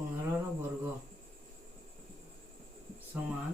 पंद्रह वर्ग समान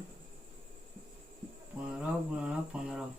पंद्रह गुण पंद्रह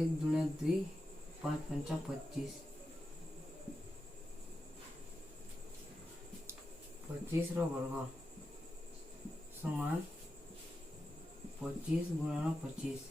एक दुना दुई पाँच पंच पच्चीस पच्चीस वर्ग समान पच्चीस गुण पच्चीस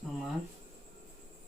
समान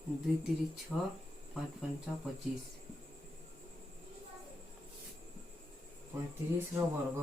दु तीन छः পাঁচ পঞ্চ পঁচিশ পঁয়ত্রিশর বর্গ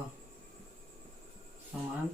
সমান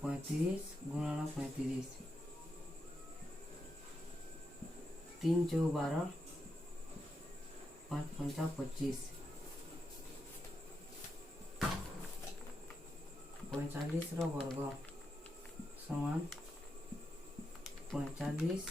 পঁয়ত্রিশ গুণন পঁয়ত্রিশ তিন চৌ বার পাঁচ পঞ্চ পঁচিশ পঁয়তাল্লিশর বর্গ সমান পঁয়তাল্লিশ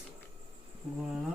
গুণন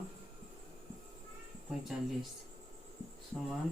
পঁয়তাল্লিশ সমান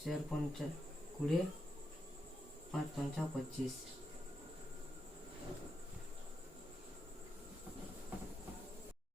চার পঞ্চাশ কুড়ি পাঁচ পঞ্চা পঁচিশ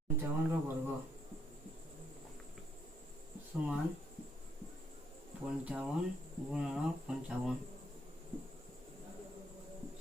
পঞ্চাবনর বর্গ সমান পঞ্চাবন গুণন পঞ্চাবন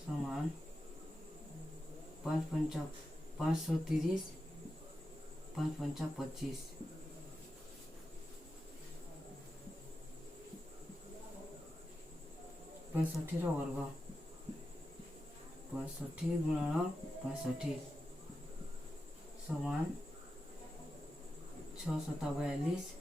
সমান পাঁচ পঞ্চা পাঁচশো তিরিশ पाँच पंचा पच्चीस पैंसठी वर्ग पैंसठ गुण पैंसठ सामान छत बयालीस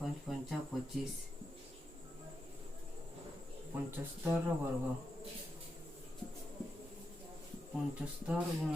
पाँच पंचा पचीस पंचस्तर वर्ग पंचस्तर गुण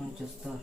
পঞ্চস্তর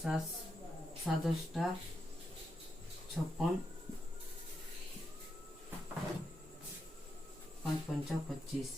সাত সাতশটা ছপ্পন পাঁচ পঞ্চা পঁচিশ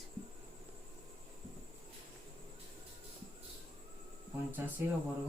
পঞ্চাশি বর্গ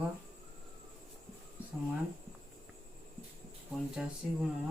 সমান পঞ্চাশি গুণন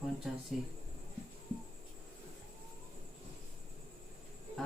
পঞ্চাশি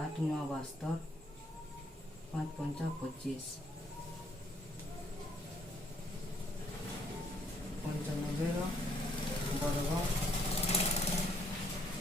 আট নয় বাস্তর पाँच पंचा पच्चीस पंचानबे वर्ग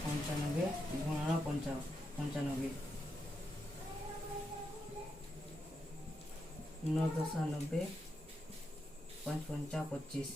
पंचानबे गुण पंचा पंचानबे नौ दशा नब्बे पाँच पंचा पच्चीस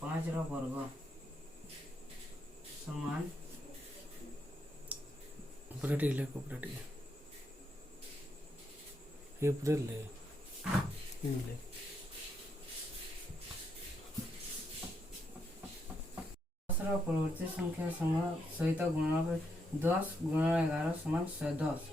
पाँच रर्ग समान कोऑपरेटिव ले कोऑपरेटिव अप्रैल ले हम्म, ले र पूर्ववर्ती सङ्ख्यासँग सहित गुणा दस गुणा एगार समान दस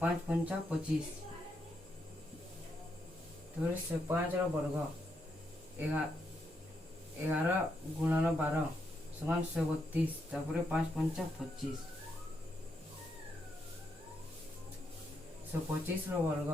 पाँच पंचा पचीस से पाँच रर्ग एगार एघार एघार गुणा बाह्र समान सय बतीस पाँच पंचा पचीस सौ र वर्ग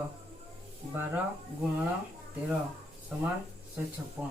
बार गुण तेरह समान सौ छप्पन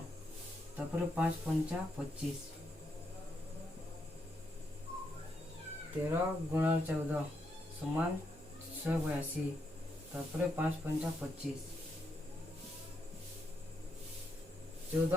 तापर पाँच पंचा पच्चिस तेरह गुण चौध समान छः बयासी तापर पाँच पंचा पच्चिस चौध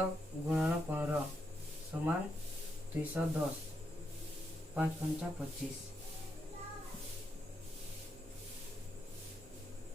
गुणन पन्ध्र समान दुई सौ दस पाँच पंचा पच्चिस